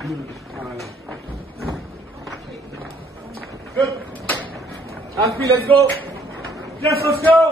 Good. Azpi, let's go. Yes, let's go.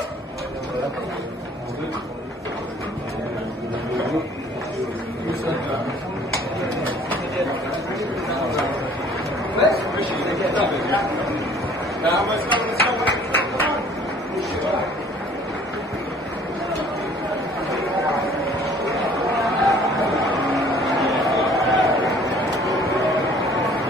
Yeah, I'm gonna